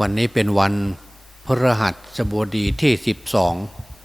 วันนี้เป็นวันพฤหัสบดีที่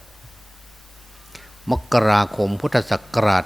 12 มกราคมพุทธศักราช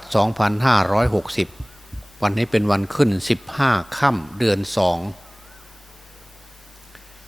2560 วันนี้เป็นวันขึ้น 15 ค่ำเดือนสอง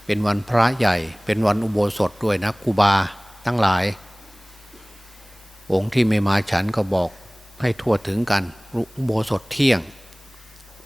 เป็นวันพระใหญ่ เป็นวันอุโบสถด้วยนะครูบาทั้งหลาย องค์ที่ไม่มาฉันก็บอกให้ทั่วถึงกัน อุโบสถเที่ยง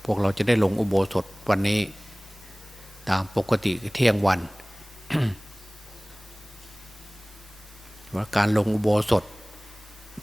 พวกเราจะได้ลงอุโบสถวันนี้ ตามปกติเที่ยงวันว่าการลงอุโบสถ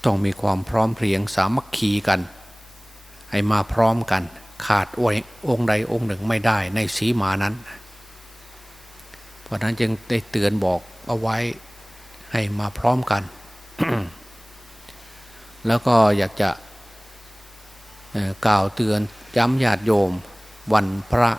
ต้องมีความพร้อมเพรียงสามัคคีกัน ให้มาพร้อมกัน ขาดอวยองค์ใดองค์หนึ่งไม่ได้ในสีมานั้น เพราะนั้นจึงได้เตือนบอกเอาไว้ให้มาพร้อมกัน แล้วก็อยากจะกล่าวเตือนย้ำญาติโยมวันพระ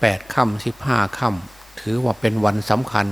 แปดค่ำสิบห้าค่ำถือว่าเป็นวันสำคัญ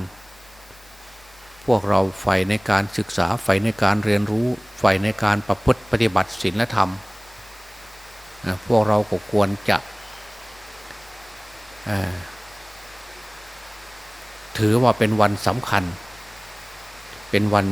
พวกเราใฝ่ในการศึกษาใฝ่ในการเรียนรู้ใฝ่ในการประพฤติปฏิบัติศีลธรรม พวกเราก็ควรจะถือว่าเป็นวันสำคัญ เป็นวัน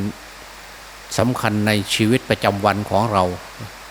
สำคัญในชีวิตประจำวันของเรา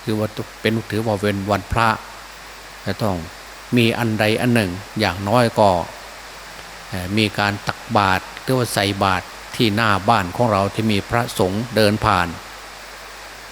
คือว่าเป็นถือว่าเป็นวันพระจะต้อง มีอันใดอันหนึ่งอย่างน้อยก็มีการตักบาตรหรือว่าใส่บาตรที่หน้าบ้านของเราที่มีพระสงฆ์เดินผ่าน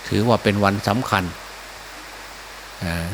ถือว่าเป็นวันสำคัญ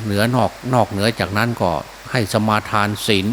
เหนือนอกนอกเหนือจากนั้นก็ให้สมาทานศีล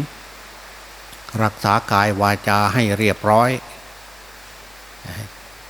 รักษากายวาจาให้เรียบร้อย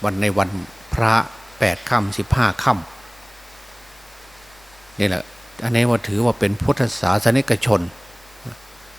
วันในวันพระแปดค่ำสิบห้าค่ำนี่แหละ อันนี้ว่าถือว่าเป็นพุทธศาสนิกชน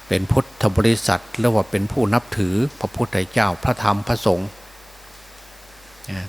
เป็นพุทธบริษัทหรือว่าเป็นผู้นับถือพระพุทธเจ้าพระธรรมพระสงฆ์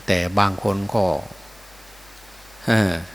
แต่บางคนก็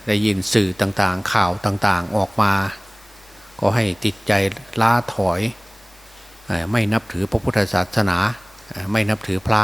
ได้ยินสื่อต่างๆ ข่าวต่างๆออกมา ก็ให้ติดใจล้าถอย ไม่นับถือพระพุทธศาสนา ไม่นับถือพระ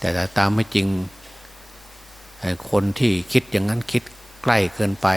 แต่ตามไม่จริงคนที่คิดอย่างนั้นคิดใกล้เกินไป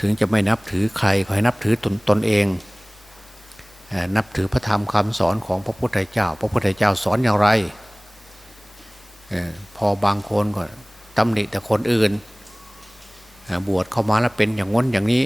ถึงจะไม่นับถือใครขอให้นับถือตนตนเอง นับถือพระธรรมคำสอนของพระพุทธเจ้า พระพุทธเจ้าสอนอย่างไรพอบางคนก็ตำหนิแต่คนอื่น บวชเข้ามาแล้วเป็นอย่างง้นอย่างนี้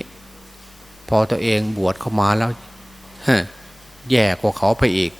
พอตัวเองบวชเข้ามาแล้วแย่กว่าเขาไปอีก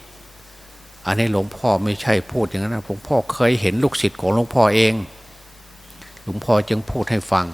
อันนี้หลวงพ่อไม่ใช่พูดอย่างนั้นนะหลวงพ่อเคยเห็นลูกศิษย์ของหลวงพ่อเอง หลวงพ่อจึงพูดให้ฟัง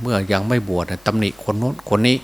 เมื่อยังไม่บวชตำหนิคนนู้นคนนี้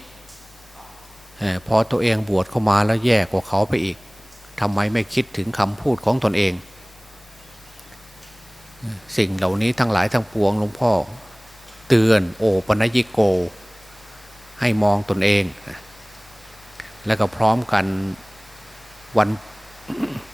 พอตัวเองบวชเข้ามาแล้วแย่กว่าเขาไปอีกทำไมไม่คิดถึงคำพูดของตนเอง สิ่งเหล่านี้ทั้งหลายทั้งปวงหลวงพ่อ เตือนโอปนยิโก ให้มองตนเอง แล้วก็พร้อมกันวัน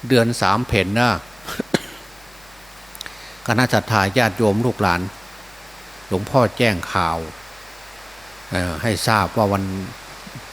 เดือนสามเพนนะคณะจัตตาญาติโยมลูกหลาน หลวงพ่อแจ้งข่าวให้ทราบว่าวัน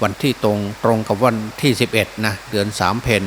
วันที่ตรงตรงกับวันที่สิบเอ็ดนะเดือนสามเพน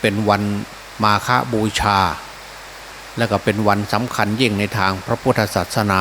เป็นวันมาฆบูชา และก็เป็นวันสำคัญยิ่งในทางพระพุทธศาสนา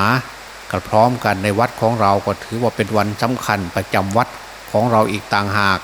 ก็พร้อมกันในวัดของเราก็ถือว่าเป็นวันสำคัญประจำวัดของเราอีกต่างหาก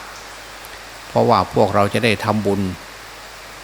เพราะว่าพวกเราจะได้ทำบุญ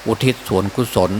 อุทิศส่วนกุศล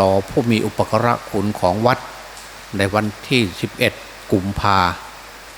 ต่อผู้มีอุปกระคุณของวัด ในวันที่ 11 กุมภา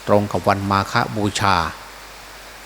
ตรงกับวันมาฆบูชา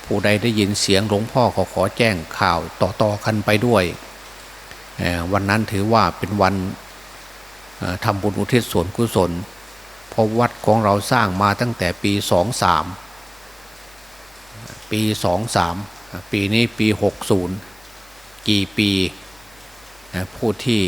ผู้ใดได้ยินเสียงหลวงพ่อขอขอแจ้งข่าวต่อๆกันไปด้วย วันนั้นถือว่าเป็นวันทำบุญอุทิศส่วนกุศลเพราะวัดของเราสร้างมาตั้งแต่ปีสองสามปีสองสามปีนี้ปีหกศูนย์กี่ปีผู้ที่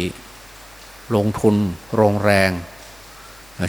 ลงทุนโรงแรง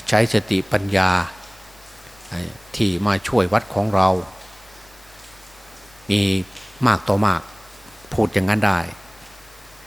ใช้สติปัญญาที่มาช่วยวัดของเรา มีมากต่อมากพูดอย่างนั้นได้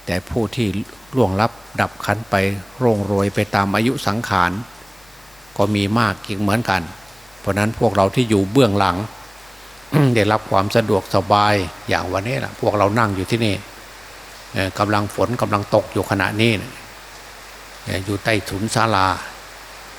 แต่ผู้ที่ล่วงลับดับขันไปโรงโรยไปตามอายุสังขาร ก็มีมากอีกเหมือนกัน เพราะนั้นพวกเราที่อยู่เบื้องหลัง ได้รับความสะดวกสบายอย่างวันนี้แหละพวกเรานั่งอยู่ที่นี่กำลังฝนกำลังตกอยู่ขณะนี้อยู่ใต้ถุนศาลา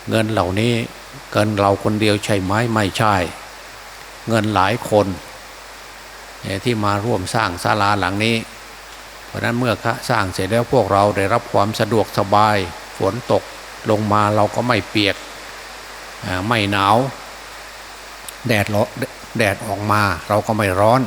เงินเหล่านี้เงินเราคนเดียวใช่ไหมไม่ใช่ เงินหลายคนที่มาร่วมสร้างศาลาหลังนี้ เพราะนั้นเมื่อสร้างเสร็จแล้วพวกเราได้รับความสะดวกสบาย ฝนตกลงมาเราก็ไม่เปียกไม่หนาว แดดร้อนแดดออกมาเราก็ไม่ร้อน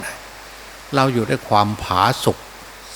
เราอยู่ด้วยความผาสุก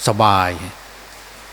สบาย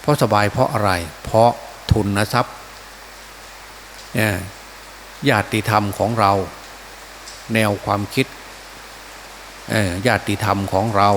เพราะสบายเพราะอะไร เพราะทุนทรัพย์เนี่ย ญาติธรรมของเรา แนวความคิดญาติธรรมของเรา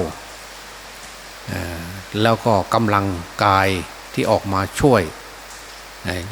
แล้วก็กำลังกายที่ออกมาช่วย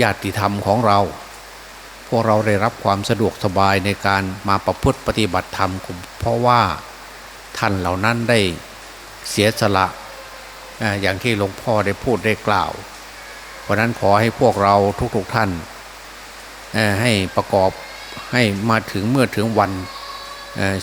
ญาติธรรมของเรา พวกเราได้รับความสะดวกสบายในการมาประพฤติปฏิบัติธรรม เพราะว่าท่านเหล่านั้นได้เสียสละอย่างที่หลวงพ่อได้พูดได้กล่าว เพราะนั้นขอให้พวกเราทุกๆท่าน ให้ประกอบให้มาถึงเมื่อถึงวัน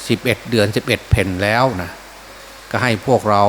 สิบเอ็ดเดือนสิบเอ็ดเพนแล้วนะก็ให้พวกเรา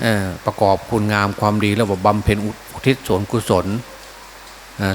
เประกอบคุณงามความดีแล้วว่าบำเพ็ญอุทิศส่วนกุศล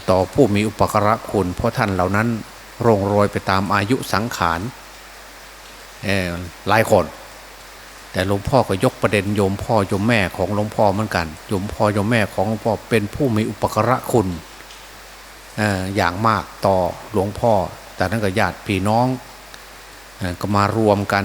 ต่อผู้มีอุปการะคุณ เพราะท่านเหล่านั้นร่งโรยไปตามอายุสังขารหลายคน แต่หลวงพ่อก็ยกประเด็นโยมพ่อโยมแม่ของหลวงพ่อเหมือนกันโยมพ่อโยมแม่ของหลวงพ่อเป็นผู้มีอุปการะคุณ อย่างมากต่อหลวงพ่อ แต่นั้นก็ญาติพี่น้องก็มารวมกัน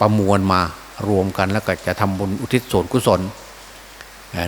ประมวลมารวมกันแล้วก็จะทำบุญอุทิศส่วนกุศล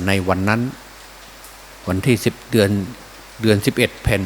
ในวันนั้นวันที่สิบเดือนเดือนสิบเอ็ดเพน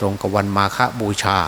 ตรงกับวันมาฆบูชา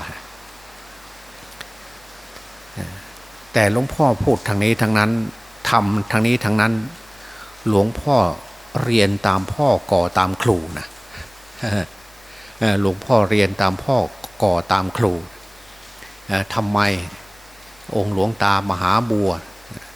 แต่หลวงพ่อพูดทางนี้ทางนั้นทำทางนี้ทางนั้น หลวงพ่อเรียนตามพ่อก่อตามครูนะ หลวงพ่อเรียนตามพ่อก่อตามครูทำไมองค์หลวงตามหาบัว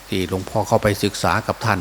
ที่หลวงพ่อเข้าไปศึกษากับท่าน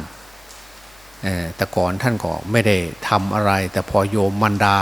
แต่ก่อนท่านก็ไม่ได้ทำอะไร แต่พอโยมมันดา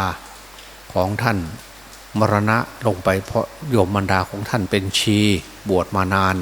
ของท่านมรณะลงไปเพราะโยมมันดาของท่านเป็นชีบวชมานาน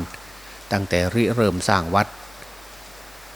ตั้งแต่ริเริ่มสร้างวัด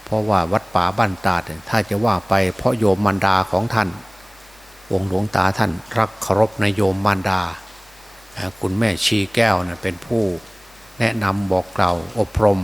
เพราะว่าวัดป่าบ้านตาดถ้าจะว่าไปเพราะโยมมันดาของท่าน องค์หลวงตาท่านรักเคารพในโยมมันดา คุณแม่ชีแก้วนะเป็นผู้แนะนำบอกกล่าวอบรม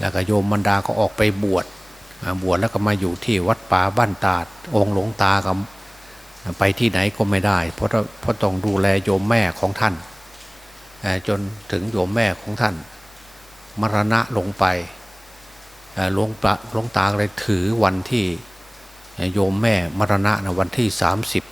แล้วก็โยมมันดาก็ออกไปบวชบวชแล้วก็มาอยู่ที่วัดป่าบ้านตาด องค์หลวงตาก็ไปที่ไหนก็ไม่ได้ เพราะเพราะต้องดูแลโยมแม่ของท่าน จนถึงโยมแม่ของท่าน มรณะลงไปหลวงปะหลวงตาเลยถือวันที่ โยมแม่มรณะนะวันที่สามสิบ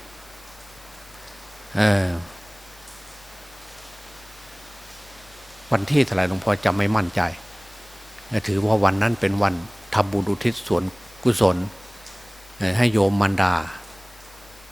วันที่เท่าไหร่หลวงพ่อจำไม่มั่นใจ ถือว่าวันนั้นเป็นวันทำบุญอุทิศส่วนกุศล ให้โยมมันดา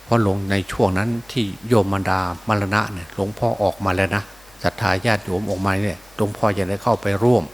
เพราะหลงในช่วงนั้นที่โยมมันดามรณะเนี่ยหลวงพ่อออกมาแล้วนะศรัทธาญาติโยมออกมาเนี่ยหลวงพ่อจะได้เข้าไปร่วม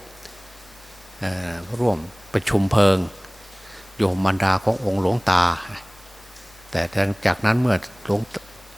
ร่วมประชุมเพลิง โยมมันดาขององค์หลวงตา แต่จากนั้นเมื่อหลวง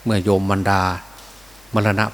เมื่อโยมมันดามรณะ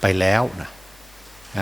ไปแล้วนะ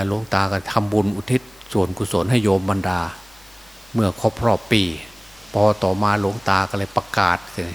หลวงตาก็ทำบุญอุทิศส่วนกุศลให้โยมบรรดา เมื่อครบรอบปี พอต่อมาหลวงตาก็เลยประกาศเลย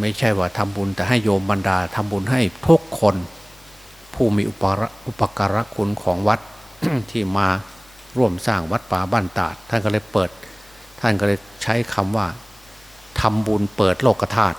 ไม่ใช่ว่าทำบุญแต่ให้โยมบรรดาทำบุญให้ทุกคน ผู้มีอุปอุปการะคุณของวัดที่มาร่วมสร้างวัดป่าบ้านตาดท่านก็เลยเปิด ท่านก็เลยใช้คำว่าทำบุญเปิดโลกธาตุ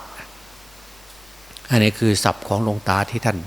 อันนี้คือศัพท์ของหลวงตาที่ท่าน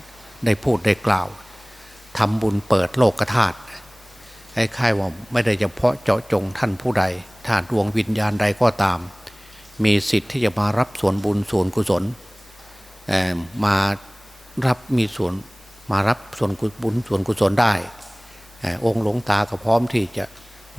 ได้พูดได้กล่าวทำบุญเปิดโลกธาตุให้ค่ายว่าไม่ได้เฉพาะเจาะจงท่านผู้ใดถ้าดวงวิญญาณใดก็ตาม มีสิทธิ์ที่จะมารับส่วนบุญส่วนกุศลมารับมีส่วนมารับส่วนบุญส่วนกุศลได้ องค์หลวงตาก็พร้อมที่จะ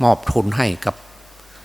มอบทุนให้กับ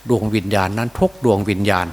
ดวงวิญญาณนั้นทุกดวงวิญญาณ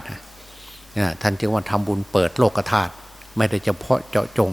ท่านจึงว่าทำบุญเปิดโลกธาตุไม่ได้เฉพาะเจาะจง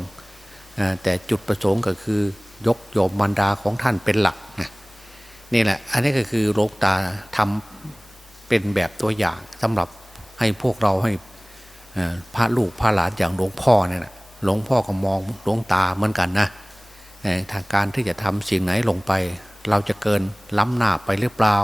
แต่จุดประสงค์ก็คือยกโยมมารดาของท่านเป็นหลักนี่แหละ อันนี้ก็คือโลกตาทำเป็นแบบตัวอย่างสำหรับให้พวกเราให้พระลูกพระหลานอย่างหลวงพ่อเนี่ยหลวงพ่อก็มองหลวงตาเหมือนกันนะทางการที่จะทำสิ่งไหนลงไป เราจะเกินล้ำหน้าไปหรือเปล่า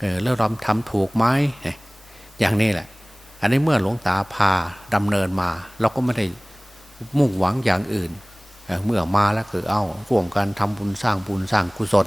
เออแล้วเราทำถูกไหมอย่างนี้แหละ อันนี้เมื่อหลวงตาพาดำเนินมา เราก็ไม่ได้มุ่งหวังอย่างอื่นเมื่อมาแล้วคือเอาร่วมกันทำบุญสร้างบุญสร้างกุศล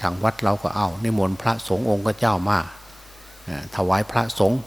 ทางวัดเราก็เอานิมนต์พระสงฆ์องค์เจ้ามาถวายพระสงฆ์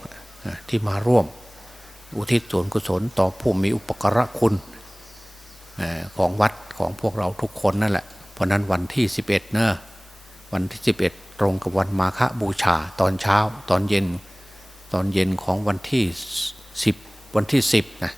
ที่มาร่วม อุทิศส่วนกุศลต่อผู้มีอุปกระคุณของวัดของพวกเราทุกคนนั่นแหละ เพราะนั้นวันที่ 11เนอะวันที่ 11ต รงกับวันมาฆบูชาตอนเช้าตอนเย็น ตอนเย็นของวันที่10วันที่10นะ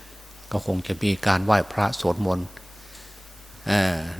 ก็คงจะมีการไหว้พระสวดมนต์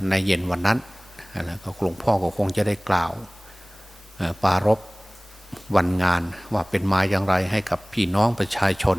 ในเย็นวันนั้นแล้วก็หลวงพ่อก็คงจะได้กล่าวปรารบวันงานว่าเป็นมาอย่างไรให้กับพี่น้องประชาชน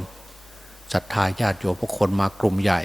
ศรัทธาญาติโยมพวกคนมากลุ่มใหญ่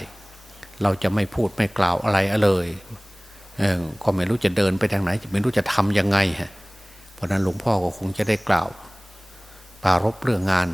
เราจะไม่พูดไม่กล่าวอะไรเลยก็ไม่รู้จะเดินไปทางไหน ไม่รู้จะทำยังไงฮะ ราะนั้นหลวงพ่อก็คงจะได้กล่าวปรารบเรื่องงาน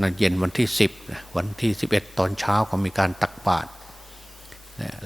ในเย็นวันที่สิบวันที่สิบเอ็ดตอนเช้าก็มีการตักบาตร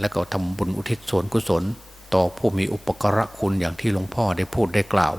แล้วก็ทำบุญอุทิศส่วนกุศล ต่อผู้มีอุปกระคุณอย่างที่หลวงพ่อได้พูดได้กล่าว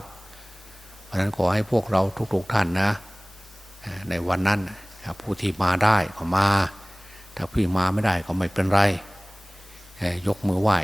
เพราะนั้นขอให้พวกเราทุกๆท่านนะ ในวันนั้นผู้ที่มาได้ก็มา ถ้าพี่มาไม่ได้ก็ไม่เป็นไร ยกมือไหว้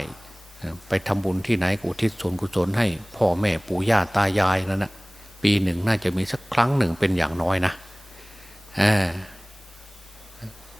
ไปทำบุญที่ไหนก็อุทิศส่วนกุศลให้พ่อแม่ปู่ย่าตายายนั่นนะปีหนึ่งน่าจะมีสักครั้งหนึ่งเป็นอย่างน้อยนะอ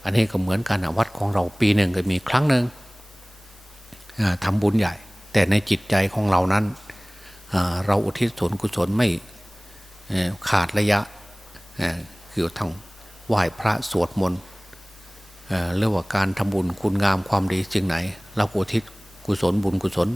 อันนี้ก็เหมือนกันวัดของเราปีหนึ่งก็มีครั้งหนึ่งอ่าทำบุญใหญ่ แต่ในจิตใจของเรานั้นเราอุทิศส่วนกุศลไม่ขาดระยะคือทั้งไหว้พระสวดมนต์เรื่องว่าการทำบุญคุณงามความดีสิ่งไหน เราอุทิศ กุศลบุญกุศล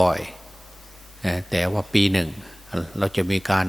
บ่อยๆ แต่ว่าปีหนึ่ง เราจะมีการ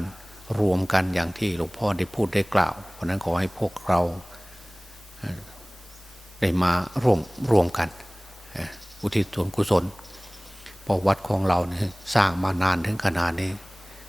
รวมกันอย่างที่หลวงพ่อได้พูดได้กล่าว เพราะนั้นขอให้พวกเราได้มาร่วมรวมกัน อุทิศส่วนกุศลเพราะวัดของเราเนี่ยสร้างมานานถึงขนาดนี้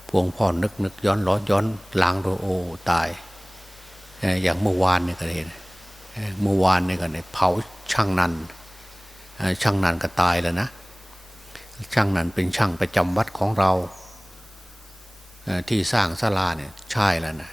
พวงพ่อนึกนึกย้อนล้อย้อนล้างโดโอตาย อย่างเมื่อวานเนี่ยก็เห็นเมื่อวานเนี่ยกันเนี่ยเผาช่างนันเช่างนันก็ตายแล้วนะ ช่างนันเป็นช่างประจำวัดของเรา ที่สร้างศาลาเนี่ยใช่แล้วนะ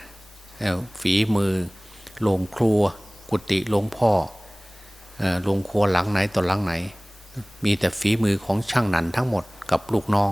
ฝีมือโรงครัว กุฏิหลวงพ่อโรงครัวหลังไหนต่อหลังไหน มีแต่ฝีมือของช่างนันทั้งหมดกับลูกน้อง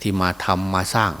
ที่มาทำมาสร้าง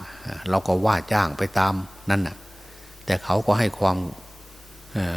เราก็ว่าจ้างไปตามนั่นน่ะแต่เขาก็ให้ความ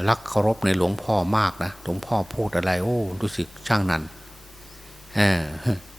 รักเคารพในหลวงพ่อมากนะหลวงพ่อพูดอะไร โอ้รู้สึกช่างนั้นเ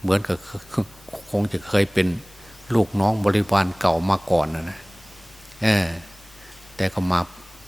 เหมือนกับคงจะเคยเป็นลูกน้องบริวารเก่ามาก่อนนะนะแต่ก็มา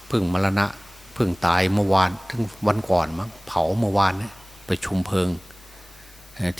เพึ่งมรณะเพึ่งตายเมื่อวานถึงวันก่อนมั้งเผาเมื่อวานนี่ยไปชุมเพลิง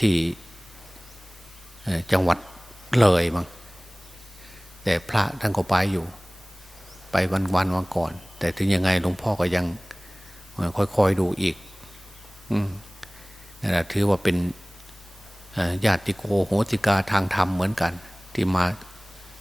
ที่จังหวัดเลยมั้งแต่พระท่านก็ไปอยู่ ไปวันวันวันก่อน แต่ถึงยังไงหลวงพ่อก็ยังค่อยๆดูอีกนั่นแหละถือว่าเป็นญาติโกโหติกาทางธรรมเหมือนกัน ที่มา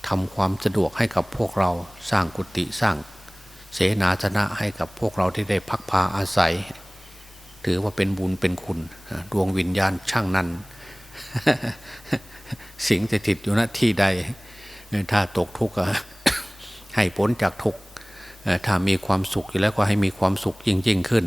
ทำความสะดวกให้กับพวกเราสร้างกุฏิสร้างเสนาสนะให้กับพวกเราที่ได้พักพาอาศัย ถือว่าเป็นบุญเป็นคุณดวงวิญญาณช่างนั้น สิงสถิตอยู่ณที่ใดถ้าตกทุกข์ให้พ้นจากทุกข์ ถ้ามีความสุขอยู่แล้วก็ให้มีความสุขยิ่งยิ่งขึ้น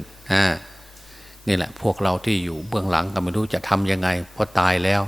นี่แหละพวกเราที่อยู่เบื้องหลังก็ไม่รู้จะทำยังไงเพราะตายแล้ว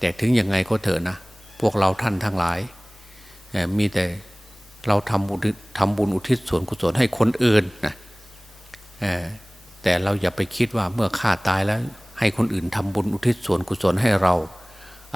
แต่ถึงยังไงก็เถอะนะพวกเราท่านทั้งหลายมีแต่เราทำบุญทำบุญอุทิศส่วนกุศลให้คนอื่นนะแต่เราอย่าไปคิดว่าเมื่อข้าตายแล้ว ให้คนอื่นทำบุญอุทิศส่วนกุศลให้เรา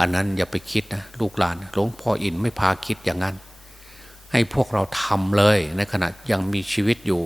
อันนั้นอย่าไปคิดนะลูกหลานหลวงพ่ออินไม่พาคิดอย่างนั้น ให้พวกเราทำเลย ในขณะยังมีชีวิตอยู่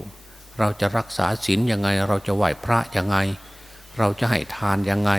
เราจะรักษาศีลยังไง เราจะไหวพระยังไง เราจะให้ทานยังไง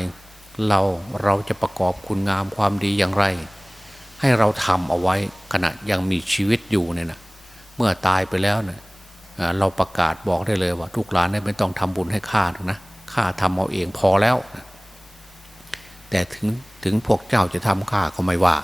เราเราจะประกอบคุณงามความดีอย่างไร ให้เราทำเอาไว้ขณะยังมีชีวิตอยู่เนี่ยนะเมื่อตายไปแล้วเนี่ยเราประกาศบอกได้เลยว่าทุกหลานเนี่ยไม่ต้องทำบุญให้ข้าหรอกนะข้าทำเอาเองพอแล้ว แต่ถึงถึงพวกเจ้าจะทำข้าก็ไม่ว่า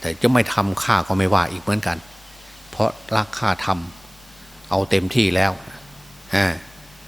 แต่จะไม่ทำข้าก็ไม่ว่าอีกเหมือนกัน เพราะรักข้าทำเอาเต็มที่แล้ว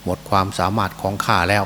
หมดความสามารถของข้าแล้ว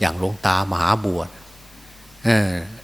อย่างหลวงตามหาบวช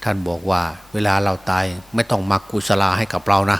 ท่านบอกว่า เวลาเราตายไม่ต้องมากุศลาให้กับเรานะ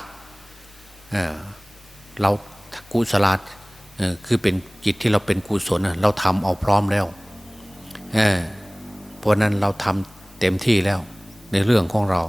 เเรากุศลาคือเป็นจิตที่เราเป็นกุศลเราทำเอาพร้อมแล้วเเพราะนั้นเราทำเต็มที่แล้วในเรื่องของเรา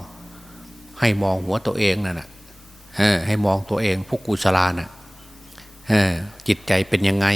ให้มองหัวตัวเองนั่นนะให้มองตัวเองผู้กุศลานะ่ะจิตใจเป็นยังไง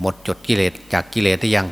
หมดจดกิเลสจากกิเลสได้ยัง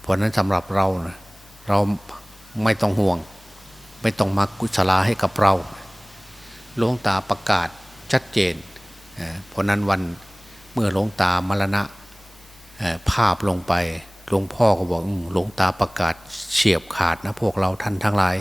เพราะนั้นสำหรับเรานะเราไม่ต้องห่วง ไม่ต้องมากุศลาให้กับเราหลวงตาประกาศชัดเจนเพราะนั้นวันเมื่อหลวงตามรณะภาพลงไปหลวงพ่อก็บอกหลวงตาประกาศเฉียบขาดนะพวกเราท่านทั้งหลาย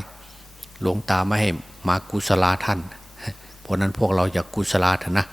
หลวงตาไม่ให้มากุศลาท่าน เพราะนั้นพวกเราอยากกุศลาเถอะนะ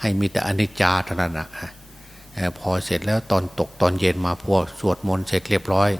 ให้มีแต่อนิจจาท่านั้นนะพอเสร็จแล้วตอนตกตอนเย็นมาพวกสวดมนต์เสร็จเรียบร้อย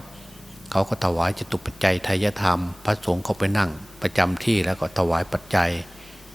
เขาก็ถวายจตุปัจจัยทายธรรม พระสงฆ์เขาไปนั่งประจำที่แล้วก็ถวายปัจจัย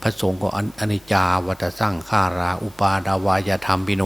พระสงฆ์ก็อนิจจาวัตสร้างข้าราอุปาดาวายธรรมบิโน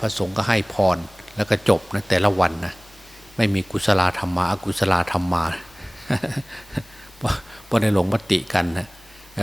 พระสงฆ์ก็ให้พรแล้วก็จบนะแต่ละวันนะไม่มีกุศลธรรมมาอกุศลธรรมมา พราะในหลวงมติกันนะ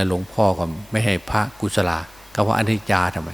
หลวงพ่อก็ไม่ให้พระกุศลาก็ว่าอนิจจาทำไม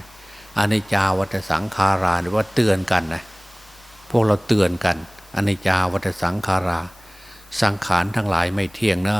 อนิจจาวัตสังขาราหรือว่าเตือนกันนะพวกเราเตือนกันอนิจจาวัตสังขารา สังขารทั้งหลายไม่เที่ยงนะ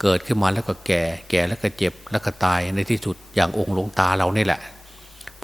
เกิดขึ้นมาแล้วก็แก่ แก่แล้วก็เจ็บแล้วก็ตายในที่สุดอย่างองค์หลวงตาเรานี่แหละ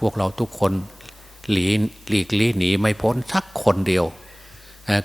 พวกเราทุกคนหลีหลีกลี่หนีไม่พ้นสักคนเดียว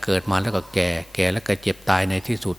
เกิดมาแล้วก็แก่ แก่แล้วก็เจ็บตายในที่สุด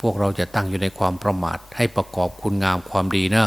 พวกเราจะตั้งอยู่ในความประมาท ให้ประกอบคุณงามความดีนะ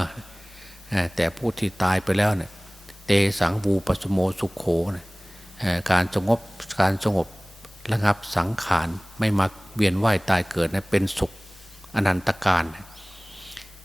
แต่ผู้ที่ตายไปแล้วเนี่ยเตสังบูปสโมสุขโขนะการสงบการสงบระงับสังขารไม่มาเวียนว่ายตายเกิดนะเป็นสุขอนันตการ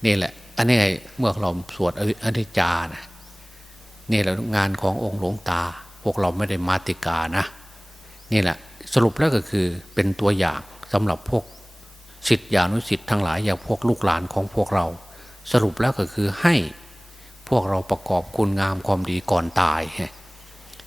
นี่แหละ อันนี้ไงเมื่อเราสวดอนิจจานะนี่แหละงานขององค์หลวงตา พวกเราไม่ได้มาติกานะ นี่แหละสรุปแล้วก็คือเป็นตัวอย่างสำหรับพวก สิทธิานุสิทธิ์ทั้งหลายอย่างพวกลูกหลานของพวกเรา สรุปแล้วก็คือให้พวกเราประกอบคุณงามความดีก่อนตาย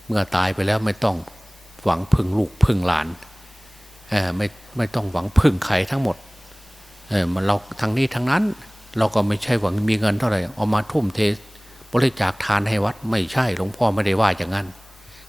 เมื่อตายไปแล้วไม่ต้องหวังพึ่งลูกพึ่งหลานไม่ไม่ต้องหวังพึ่งใครทั้งหมดมันเราทางนี้ทางนั้น เราก็ไม่ใช่หวังมีเงินเท่าไหร่เอามาทุ่มเทบริจาคทานให้วัดไม่ใช่หลวงพ่อไม่ได้ว่าอย่างนั้น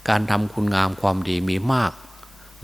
การทำคุณงามความดีมีมาก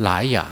หลายอย่าง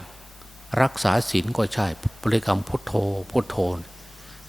รักษาศีลก็ใช่บริกรรมพุทโธพุทโธ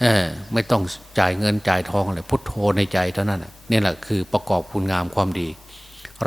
เออไม่ต้องจ่ายเงินจ่ายทองอะไรพุทโธในใจเท่านั้นนี่แหละคือประกอบคุณงามความดี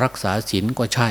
รักษาศีลก็ใช่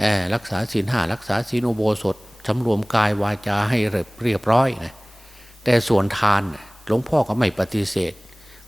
เออรักษาศีลห้ารักษาศีลอุโบสถสำรวมกายวาจาให้เรียบร้อยนะแต่ส่วนทานหลวงพ่อก็ไม่ปฏิเสธ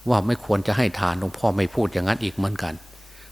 ว่าไม่ควรจะให้ทานหลวงพ่อไม่พูดอย่างนั้นอีกเหมือนกัน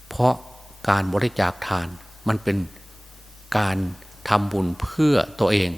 เพราะการบริจาคทานมันเป็นการ ทำบุญเพื่อตัวเอง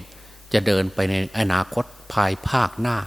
จะเดินไปในอนาคตภายภาคหน้า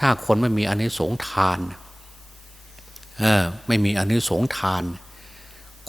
ถ้าคนไม่มีอนิสงทานเออไม่มีอนิสงทาน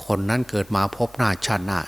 คนนั้นเกิดมาพบหน้าชาติหน้า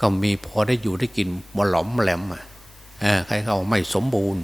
ก็มีพอได้อยู่ได้กินบหลอมแหลมเออใครเขาไม่สมบูรณ์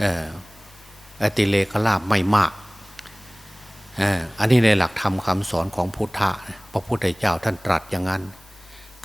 เอออติเลกลาบไม่มากอันนี้ในหลักธรรมคาสอนของพุทธะ พระพุทธเจ้าท่านตรัสอย่างนั้น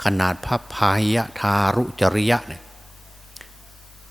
ขนาดพระพายะทารุจริยะเนี่ย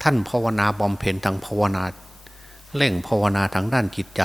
ท่านภาวนาบำเพ็ญทางภาวนาเร่งภาวนาทางด้านจิตใจ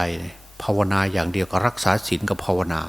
ภาวนาอย่างเดียวก็รักษาศีลกับภาวนา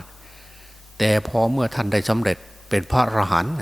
แต่พอเมื่อท่านได้สำเร็จเป็นพระอรหันต์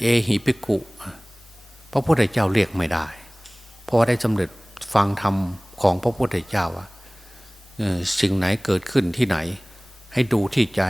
เอหิปิกุพระพุทธเจ้าเรียกไม่ได้พอได้สำเร็จฟังธรรมของพระพุทธเจ้าว่าสิ่งไหนเกิดขึ้นที่ไหน ให้ดูที่ใจ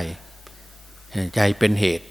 ใจเป็นเหตุ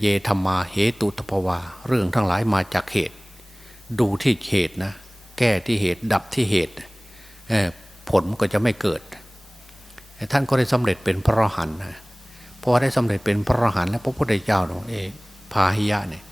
เยธรรมาเหตุตภวา เรื่องทั้งหลายมาจากเหตุ ดูที่เหตุนะ แก้ที่เหตุดับที่เหตุผลก็จะไม่เกิด ท่านก็ได้สำเร็จเป็นพระอรหันต์พอได้สำเร็จเป็นพระอรหันต์แล้วพระพุทธเจ้าเอพาหิยะเนี่ย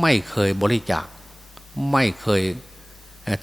ไม่เคยบริจาค ไม่เคย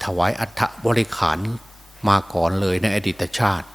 ถวายอัฐบริขารมาก่อนเลยในอดีตชาติ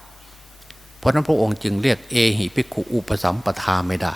เพราะนั้นพระองค์จึงเรียกเอหิภิกขุอุปสัมปทาไม่ได้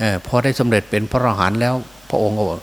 อพอได้สำเร็จเป็นพระอรหันต์แล้ว พระองค์ก็บอก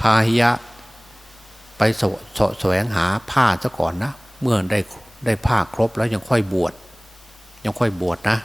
พาหิยะ ไปสแสวงหาผ้าซะก่อนนะ เมื่อได้ได้ผ้าครบแล้วยังค่อยบวชยังค่อยบวชนะ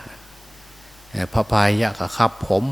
พระพายะก็ขับผม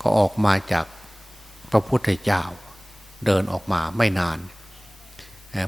ก็ออกมาจากพระพุทธเจ้า เดินออกมาไม่นาน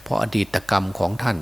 เพราะอดีตกรรมของท่าน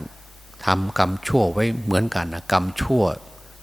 ทำกรรมชั่วไว้เหมือนกันนะกรรมชั่ว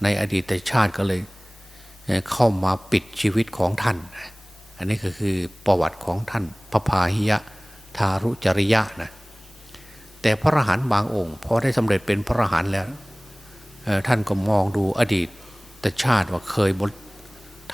ในอดีตชาติก็เลย เข้ามาปิดชีวิตของท่าน อันนี้ก็คือประวัติของท่านพระพาหิยะทารุจริยะนะแต่พระอรหันต์บางองค์พอได้สำเร็จเป็นพระอรหันต์แล้วท่านก็มองดูอดีตแต่ชาติว่าเคยบ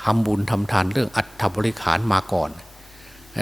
ทำบุญทำทานเรื่องอัฐบริขารมาก่อน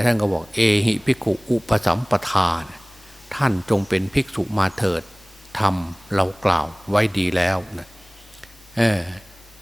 ท่านก็บอกเอหิภิกขุอุปสัมปทาน ท่านจงเป็นภิกษุมาเถิดทำเรากล่าวไว้ดีแล้วนะเออ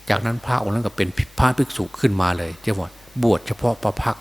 จากนั้นพระองค์นั้นก็เป็นพระภิกษุขึ้นมาเลยเจ้าว่าบวชเฉพาะประพัก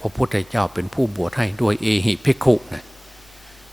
พระพุทธเจ้าเป็นผู้บวชให้ด้วยเอหิภิกขุนะ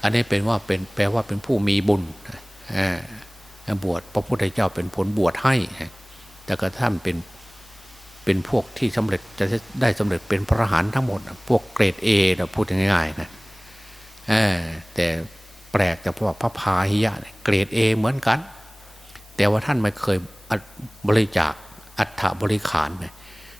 อันนี้เป็นว่าเป็นแปลว่าเป็นผู้มีบุญบวชพระพุทธเจ้าเป็นผลบวชให้ แต่ก็ท่านเป็นเป็นพวกที่สำเร็จจะได้สำเร็จเป็นพระหันทั้งหมด พวกเกรดเอนะพูดง่ายๆนะแต่แปลกแต่เพราะว่าพระพาหิยะเกรดเอเหมือนกัน แต่ว่าท่านไม่เคย บริจาคอัฐบริขารเนี่ย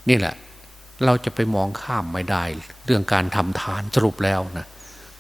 นี่แหละ เราจะไปมองข้ามไม่ได้ เรื่องการทำทานสรุปแล้วนะ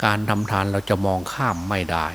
การทำทานเราจะมองข้ามไม่ได้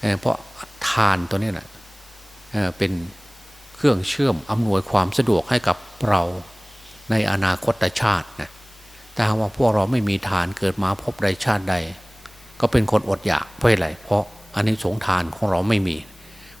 เเพราะทานตัวนี้แหละเเป็นเครื่องเชื่อมอำนวยความสะดวกให้กับเราในอนาคตชาตินะแต่ว่าพวกเราไม่มีทานเกิดมาพบใดชาติใด ก็เป็นคนอดอยากเพราะอะไรเพราะอันนี้สงทานของเราไม่มี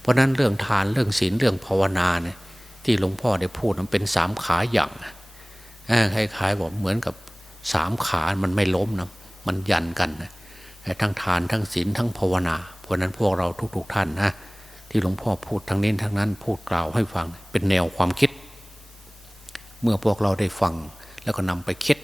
เพราะนั้นเรื่องทานเรื่องศีลเรื่องภาวนาเนี่ยที่หลวงพ่อได้พูดมันเป็นสามขาอย่างคล้ายๆบอกเหมือนกับสามขามันไม่ล้มนะมันยันกันนะทั้งทานทั้งศีลทั้งภาวนา เพราะนั้นพวกเราทุกๆท่านนะที่หลวงพ่อพูดทั้งนี้ทั้งนั้นพูดกล่าวให้ฟังเป็นแนวความคิด เมื่อพวกเราได้ฟังแล้วก็นำไปคิด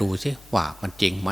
ดูซิว่ามันจริงไหม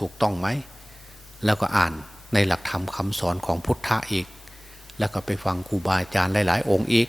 ถูกต้องไหม แล้วก็อ่าน ในหลักธรรมคำสอนของพุทธะอีก แล้วก็ไปฟังครูบาอาจารย์หลาย ๆ องค์อีก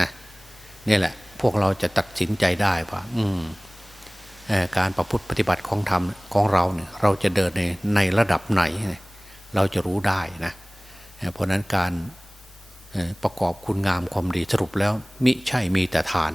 นะนี่แหละ พวกเราจะตัดสินใจได้ว่า อืมการประพฤติปฏิบัติของธรรมของเราเนี่ย เราจะเดินในในระดับไหน เราจะรู้ได้นะเพราะนั้นการประกอบคุณงามความดีสรุปแล้ว มิใช่มีแต่ทาน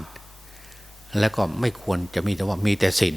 แล้วก็ไม่ควรจะมีแต่ว่ามีแต่ศีล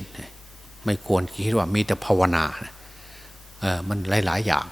ไม่ควรคิดว่ามีแต่ภาวนานะเออมันหลาย ๆ อย่าง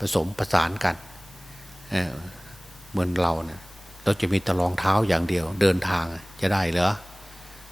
ผสมประสานกันเเหมือนเราเนี่ยเราจะมีตะรองเท้าอย่างเดียว เดินทางจะได้เหรอ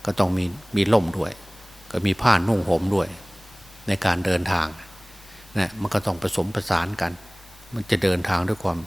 ก็ต้องมีมีล่มด้วย ก็มีผ้านุ่งห่มด้วย ในการเดินทางนะมันก็ต้องผสมประสานกัน มันจะเดินทางด้วยความ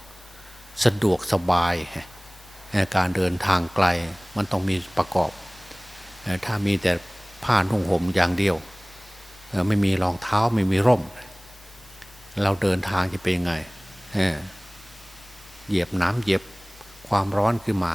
สะดวกสบายการเดินทางไกลมันต้องมีประกอบ ถ้ามีแต่ผ้านุ่งห่มอย่างเดียว ไม่มีรองเท้าไม่มีร่ม เราเดินทางจะเป็นยังไงเหยียบน้ำเหยียบความร้อนขึ้นมา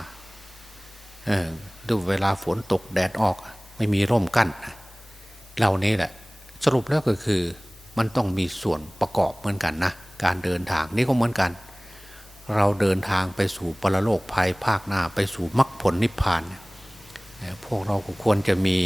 เออดูเวลาฝนตกแดดออก ไม่มีร่มกั้นเหล่านี้แหละ สรุปแล้วก็คือ มันต้องมีส่วนประกอบเหมือนกันนะการเดินทางนี่ก็เหมือนกัน เราเดินทางไปสู่ปรโลกภัยภาคหน้าไปสู่มรรคผลนิพพานเนี่ยพวกเราควรจะมี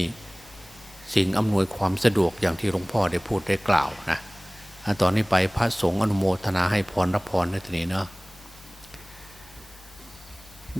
สิ่งอำนวยความสะดวกอย่างที่หลวงพ่อได้พูดได้กล่าวนะ ตอนนี้ไปพระสงฆ์อนุโมทนาให้พรรับพรในทีนี้เนาะ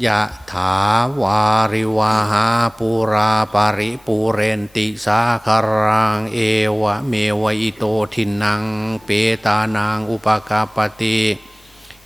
ยะถาวาริวาหาปูราปาริปูเรนติสาคารังเอวะเมวะอิโตทินัง เปตานางอุปกาปติ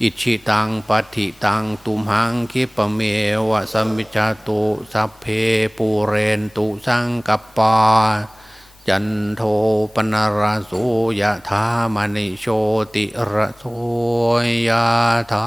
อิชิตังปฏิตังตุมหังคิปเมวะสัมมิจาตุสัพเพปูเรนตุสังกปา จันโทปนารโสยะธามณิโชติระโสยะธา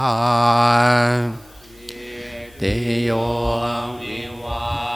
เตโยวิวา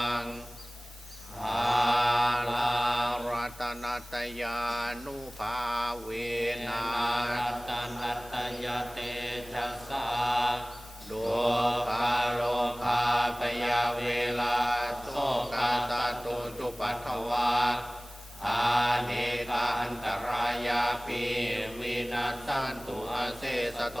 ตุอาเซสโต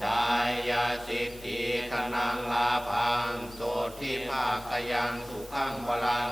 ชายาสิทธิคนังลาพังโสทิภาคยังสุขังบาลัง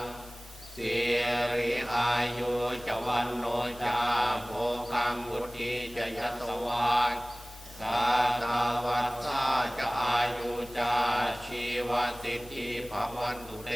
เสียริอายุจวันโนจาโภคังบุตรีจะยัสวานสาตาวัสสาจะอายุจาชีวสิทธิภวันตุเต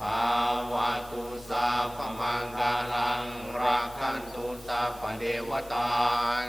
ภาวะตุสาพมังกาลังราคันตุสาปเดวตัง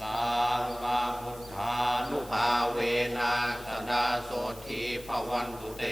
สาธุมาพุทธานุภาเวนะสดาโสธีภวันตุเต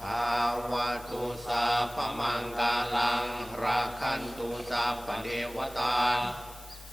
ภาวะตุสาพมังกาลังราคันตุสาปเดวตัง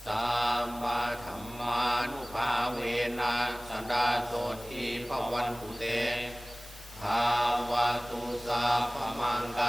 สัมมาธรรมานุภาเวนะสดาโสธีภวันตุเตภาวะ ตุสาพมังกา